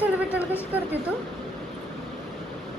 विठ्ठल विठ्ठल कशी करते तू?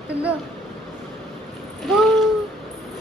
हॅलो हो.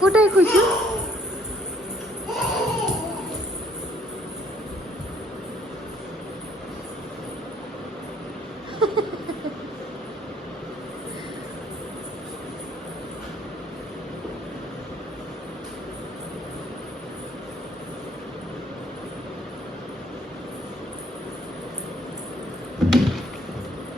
कुठे आहे खुशी?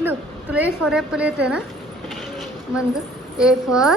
पिलू तुला ए फॉर ॲपल येते ना? म्हण ग A for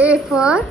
A for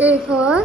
A for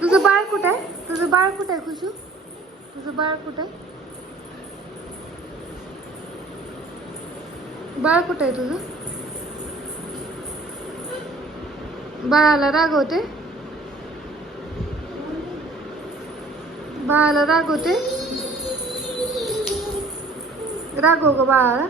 तुझं बाळ कुठं आहे? तुझं बाळ कुठं आहे खुशू? तुझं बाळ कुठं आहे? बाळ कुठं आहे तुझं? बाळाला रागवते? बाळाला रागवते रागव हो ग बाळाला.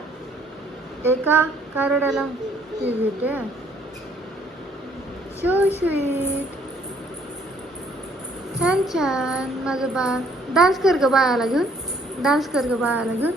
एका कारड्याला ती घेते. शो छान छान. माझं बाळ. डान्स कर ग बाळाला घेऊन. डान्स कर ग बाळाला घेऊन.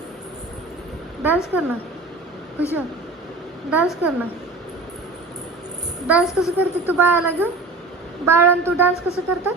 डान्स कर ना. खुश हो. डान्स कर ना. डान्स कसं करते तू बाळाला घेऊन? आणि तू डान्स कसं करतात?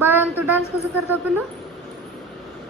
बाळान तू डान्स कसं करतो पिलू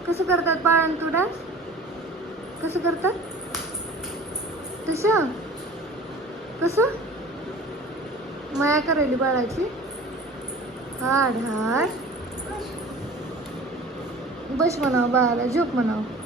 कसं करतात बाळान तू डान्स कसं करतात? तसं? कसं? माया करायली बाळाची. हाड हाड. बस म्हणावं बाळाला झोप म्हणावं.